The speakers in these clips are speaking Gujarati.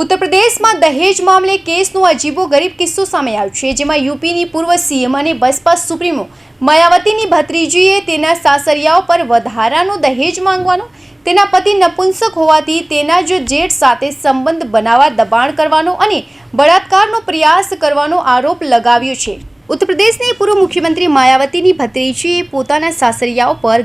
ઉત્તર પ્રદેશમાં દહેજ મામલે કેસનો અજીબો ગરીબ કિસ્સો સામે આવ્યો છે, જેમાં યુપીની પૂર્વ સીએમ અને બસપા સુપ્રીમો માયાવતીની ભત્રીજીએ તેના સાસરિયાઓ પર વધારાનું દહેજ માંગવાનો, તેના પતિ નપુંસક હોવાથી તેના જ જેઠ સાથે સંબંધ બનાવવા દબાણ કરવાનો અને બળાત્કારનો પ્રયાસ કરવાનો આરોપ લગાવ્યો છે. ઉત્તર પ્રદેશની પૂર્વ મુખ્યમંત્રી માયાવતીની ભત્રીજીએ પોતાના સાસરિયાઓ પર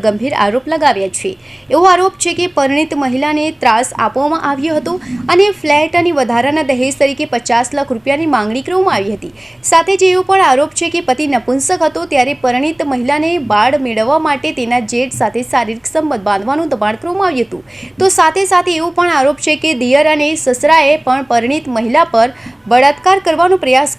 ગંભીર આરોપ લગાવ્યા છે. એવો આરોપ છે કે પરિણીત મહિલાને ત્રાસ આપવામાં આવ્યો હતો અને ફ્લેટ અને વધારાના દહેજ તરીકે પચાસ લાખ રૂપિયાની માંગણી કરવામાં આવી હતી. સાથે જ એવો પણ આરોપ છે કે પતિ નપુંસક હતો ત્યારે પરિણીત મહિલાને બાળ મેળવવા માટે તેના જેઠ સાથે શારીરિક સંબંધ બાંધવાનું દબાણ કરવામાં આવ્યું હતું. તો સાથે સાથે એવો પણ આરોપ છે કે દિયર અને સસરાએ પણ પરિણીત મહિલા પર બળાત્કાર કરવાનો પ્રયાસ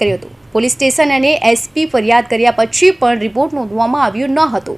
કર્યો હતો. પોલીસ સ્ટેશન અને એસપી ફરિયાદ કર્યા પછી પણ રિપોર્ટ નોંધવામાં આવ્યો ન હતો.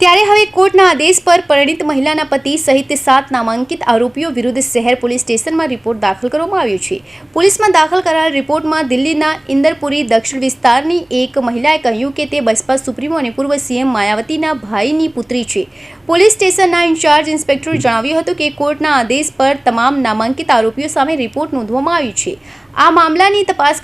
ત્યારે હવે કોર્ટના આદેશ પર પરિણીત મહિલાના પતિ સહિત સાત નામાંકિત આરોપીઓ વિરુદ્ધ શહેર પોલીસ સ્ટેશનમાં રિપોર્ટ દાખલ કરવામાં આવ્યો છે. પોલીસમાં દાખલ કરાયેલ રિપોર્ટમાં દિલ્હીના ઇન્દરપુરી દક્ષિણ વિસ્તારની એક મહિલાએ કહ્યું કે તે બસપા સુપ્રીમો અને પૂર્વ સીએમ માયાવતીના ભાઈની પુત્રી છે. પોલીસ સ્ટેશનના ઇન્ચાર્જ ઇન્સ્પેક્ટરે જણાવ્યું હતું કે કોર્ટના આદેશ પર તમામ નામાંકિત આરોપીઓ સામે રિપોર્ટ નોંધવામાં આવ્યું છે. આ મામલાની તપાસ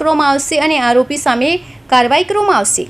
કરવામાં આવશે અને આરોપી સામે કાર્યવાહી કરવામાં આવશે.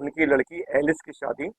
ઉનકી લડકી એલિસ કી શાદી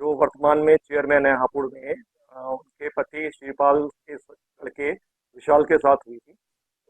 जो वर्तमान में चेयरमैन है हापुड़ में उनके पति श्रीपाल के लड़के विशाल के साथ हुई थी।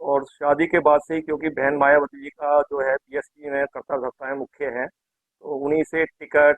और शादी के बाद से ही क्योंकि बहन मायावती जी का जो है पीएसपी में करता धरता है, मुख्य है तो उन्हीं से टिकट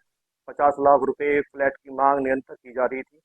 पचास लाख रुपए फ्लैट की मांग निरंतर की जा रही थी।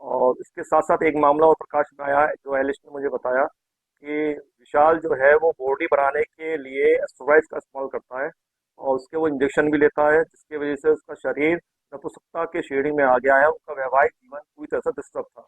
और इसके साथ साथ एक मामला और प्रकाश में आया, जो एलिस ने मुझे बताया कि विशाल जो है वो बॉडी बनाने के लिए एस्ट्रोवाइज का इस्तेमाल करता है और उसके वो इंजेक्शन भी लेता है, जिसकी वजह से उसका शरीर नपुंसकता के श्रेणी में आ गया है। उनका वैवाहिक जीवन पूरी तरह से डिस्टर्ब था।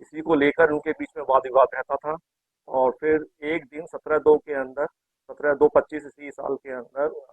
इसी को लेकर उनके बीच में वाद विवाद रहता था। और फिर एक दिन सत्रह दो के अंदर, सत्रह दो पच्चीस इसी साल के अंदर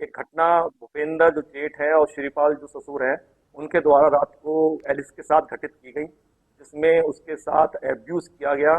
एक घटना, भूपेंद्र जो जेठ है और श्रीपाल जो ससुर है, उनके द्वारा रात को एलिस के साथ घटित की गई, जिसमें उसके साथ एब्यूज किया गया,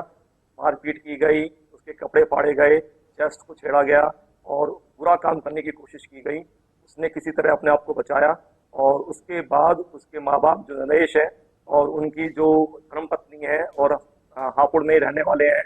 मारपीट की गई, उसके कपड़े फाड़े गए चेस्ट को छेड़ा गया और बुरा काम करने की कोशिश की गई। उसने किसी तरह अपने आप को बचाया। और उसके बाद उसके माँ बाप जो नरेश है और उनकी जो धर्म पत्नी है और हापुड़ में रहने वाले हैं,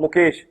मुकेश,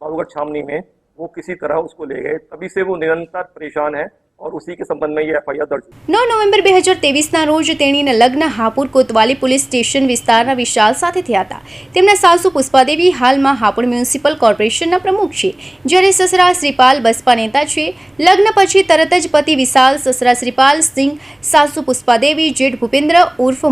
बाबूगढ़ छावनी में। वो किसी तरह उसको ले गए तभी से वो निरंतर परेशान है और उसी के संबंध में ये एफ दर्ज हुई નવ નવેમ્બર બે હજાર તેવીસના રોજ તેણીના લગ્ન હાપુર કોતવાલી પોલીસ સ્ટેશન વિસ્તારના વિશાલ સાથે થયા હતા તેમના સાસુ પુષ્પાદેવી હાલમાં હાપુર મ્યુનિસિપલ કોર્પોરેશનના પ્રમુખ છે જ્યારે સસરા શ્રીપાલ બસપા નેતા છે લગ્ન પછી તરત જ પતિ વિશાલ સસરા શ્રીપાલ સિંહ સાસુ પુષ્પાદેવી જેઠ ભૂપેન્દ્ર ઉર્ફ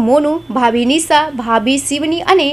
મોનુ ભાભી નિશા ભાભી શિવની અને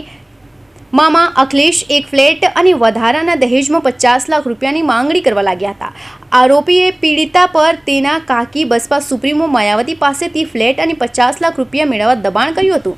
મામા અખિલેશ એક ફ્લેટ અને વધારાના દહેજમાં પચાસ લાખ રૂપિયાની માંગણી કરવા લાગ્યા હતા. આરોપીએ પીડિતા પર તેના કાકી બસપા સુપ્રીમો માયાવતી પાસેથી ફ્લેટ અને પચાસ લાખ રૂપિયા મેળવવા દબાણ કર્યું હતું.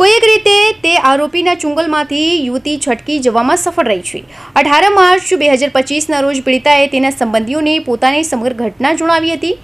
કોઈક રીતે તે આરોપીના ચુંગલમાંથી યુવતી છટકી જવામાં સફળ રહી છે. અઢાર માર્ચ બે હજાર પચીસના રોજ પીડિતાએ તેના સંબંધીઓને પોતાની સમગ્ર ઘટના જણાવી હતી.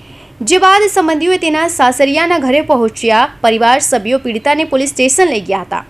જે બાદ સંબંધીઓએ તેના સાસરિયાના ઘરે પહોંચ્યા, પરિવાર સભ્યો પીડિતાને પોલીસ સ્ટેશન લઈ ગયા હતા.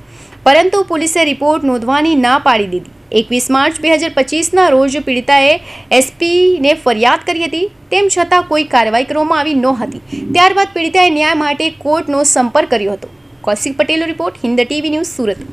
પરંતુ પોલીસે રિપોર્ટ નોંધવાની ના પાડી દીધી. એકવીસ માર્ચ બે હજાર પચીસના રોજ પીડિતાએ એસપીને ફરિયાદ કરી હતી, તેમ છતાં કોઈ કાર્યવાહી કરવામાં આવી નહોતી. ત્યારબાદ પીડિતાએ ન્યાય માટે કોર્ટનો સંપર્ક કર્યો હતો. કૌશિક પટેલનો report Hind TV news Surat.